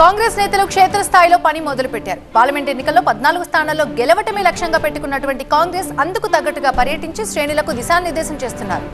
కాంగ్రెస్ నేతలు క్షేత్రస్థాయిలో పని మొదలుపెట్టారు. పార్లమెంట్ ఎన్నికల్లో పద్నాలుగు స్థానాల్లో గెలవటమే లక్ష్యంగా పెట్టుకున్నటువంటి కాంగ్రెస్ అందుకు తగ్గట్టుగా పర్యటించి శ్రేణులకు దిశానిర్దేశం చేస్తున్నారు.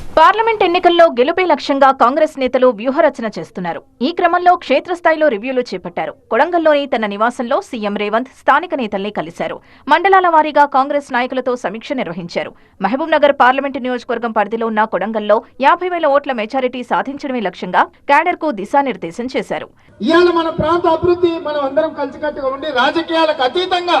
పార్లమెంట్ ఎన్నికల్లో గెలుపే లక్ష్యంగా కాంగ్రెస్ నేతలు వ్యూహరచన చేస్తున్నారు. ఈ క్రమంలో క్షేత్రస్థాయిలో రివ్యూలు చేపట్టారు. కొడంగల్లోని తన నివాసంలో సీఎం రేవంత్ స్థానిక నేతల్ని కలిశారు. మండలాల వారీగా కాంగ్రెస్ నాయకులతో సమీక్ష నిర్వహించారు. మహబూబ్ నగర్ పార్లమెంటు నియోజకవర్గం పరిధిలో ఉన్న కొడంగల్లో యాభై వేల ఓట్ల మెజారిటీ సాధించడమే లక్ష్యంగా క్యాడర్కు దిశానిర్దేశం చేశారు. ఇవాళ మన ప్రాంత అభివృద్ధి మనం అందరం కలిసికట్టుగా ఉండి రాజకీయాలకు అతీతంగా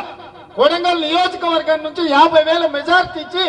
కొడంగల్ నియోజకవర్గం నుంచి యాభై వేల మెజార్టీ ఇచ్చి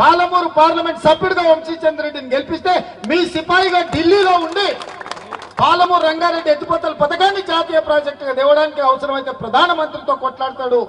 పాలమూరు పార్లమెంట్ సభ్యుడిగా వంశీచంద్ర రెడ్డిని గెలిపిస్తే మీ సిపాయిగా ఢిల్లీలో ఉండి పాలమూరు రంగారెడ్డి ఎత్తిపోతల పథకాన్ని జాతీయ ప్రాజెక్టుగా దేవడానికి అవసరమైతే ప్రధానమంత్రితో కొట్లాడతాడు.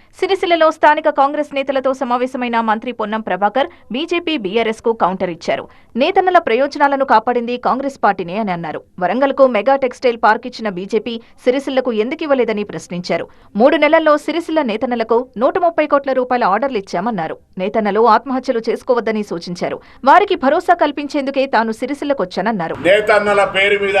సిరిసిల్లలో స్థానిక కాంగ్రెస్ నేతలతో సమావేశమైన మంత్రి పొన్నం ప్రభాకర్ బీజేపీ బీఆర్ఎస్కు కౌంటర్ ఇచ్చారు. నేతన్నల ప్రయోజనాలను కాపాడింది కాంగ్రెస్ పార్టీనే అని అన్నారు. వరంగల్కు మెగా టెక్స్టైల్ పార్క్ ఇచ్చిన బీజేపీ సిరిసిల్లకు ఎందుకు ఇవ్వలేదని ప్రశ్నించారు. మూడు నెలల్లో సిరిసిల్ల నేతన్నలకు నూట ముప్పై కోట్ల రూపాయల ఆర్డర్లు ఇచ్చామన్నారు. నేతన్నలు ఆత్మహత్యలు చేసుకోవద్దని సూచించారు. వారికి భరోసా కల్పించేందుకే తాను సిరిసిల్లకొచ్చానన్నారు. నేతన్నల పేరు మీద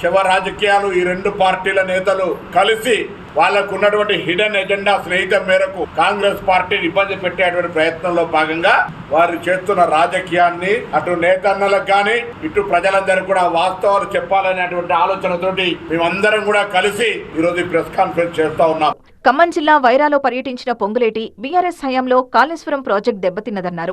శివ రాజకీయాలు ఈ రెండు పార్టీల నేతలు కలిసి వాళ్ళకు ఉన్నటువంటి హిడెన్ ఎజెండా స్నేహితం మేరకు కాంగ్రెస్ పార్టీని ఇబ్బంది పెట్టేటువంటి ప్రయత్నంలో భాగంగా వారు చేస్తున్న రాజకీయాన్ని అటు నేతన్నలకు కానీ ఇటు ప్రజలందరికీ కూడా వాస్తవాలు చెప్పాలనేటువంటి ఆలోచనతోటి మేమందరం కూడా కలిసి ఈరోజు ప్రెస్ కాన్ఫరెన్స్ చేస్తా ఉన్నాం. ఖమ్మం జిల్లా వైరాలో పర్యటించిన పొంగులేటి బీఆర్ఎస్ హయాంలో కాళేశ్వరం ప్రాజెక్టు దెబ్బతిన్నదన్నారు.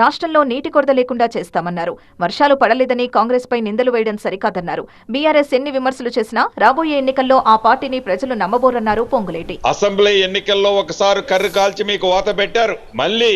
రాష్ట్రంలో నీటి కొరత లేకుండా చేస్తామన్నారు. వర్షాలు పడలేదని కాంగ్రెస్పై నిందలు వేయడం సరికాదన్నారు. బీఆర్ఎస్ ఎన్ని విమర్శలు చేసినా రాబోయే ఎన్నికల్లో ఆ పార్టీని ప్రజలు నమ్మబోరన్నారు పొంగులేటి. అసెంబ్లీ ఎన్నికల్లో ఒకసారి కర్రు కాల్చి మీకు వాత పెట్టారు. మళ్ళీ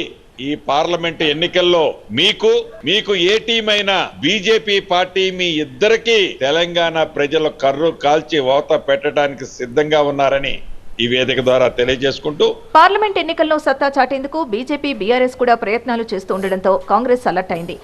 ఈ పార్లమెంట్ ఎన్నికల్లో మీకు మీకు ఏ టీం అయినా బీజేపీ పార్టీ మీ ఇద్దరికి తెలంగాణ ప్రజలు కర్రు కాల్చి వాత పెట్టడానికి సిద్ధంగా ఉన్నారని ఈ వేదిక ద్వారా తెలియజేసుకుంటూ పార్లమెంట్ ఎన్నికల్లో సత్తా చాటేందుకు బీజేపీ బీఆర్ఎస్ కూడా ప్రయత్నాలు చేస్తూ ఉండడంతో కాంగ్రెస్ అలర్ట్ అయింది.